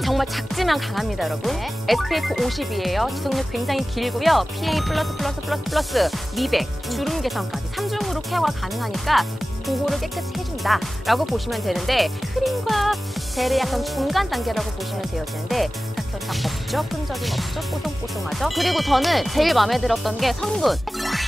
가장 강합니다, 여러분. 네. SPF 50이에요. 지속력 굉장히 길고요. PA 플러스 플러스 플러스 플러스 미백, 주름 개선까지 삼중으로 케어가 가능하니까 보호를 깨끗이 해준다라고 보시면 되는데 크림과 젤의 약간 중간 단계라고 보시면 되어지는데 백탁현상 없죠? 끈적임 없죠? 뽀송뽀송하죠? 그리고 저는 제일 마음에 들었던 게 성분.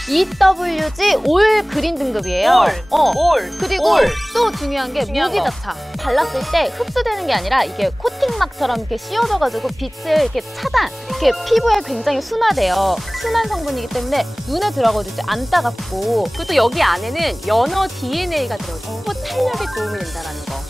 EWG all green 등급이에요. all. 어. all! 그리고 all. 또 중요한 게 중요한 거. 자차. 발랐을 때 흡수되는 게 아니라 이게 코팅막처럼 이렇게 씌워져가지고 빛을 이렇게 차단. 이렇게 피부에 굉장히 순하대요. 순한 성분이기 때문에 눈에 들어가도 안 따갑고. 그리고 또 여기 안에는 연어 DNA가. 피부 탄력에 도움이 된다는 거.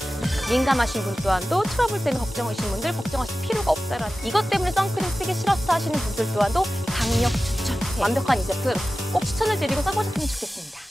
민감하신 분 또한도 트러블 때문에 걱정하시는 분들 걱정하실 필요가 없다라 이것 때문에 선크림 쓰기 싫었어 하시는 분들 또한도 강력 추천. 완벽한 이 제품 꼭 추천을 드리고 써보셨으면 좋겠습니다.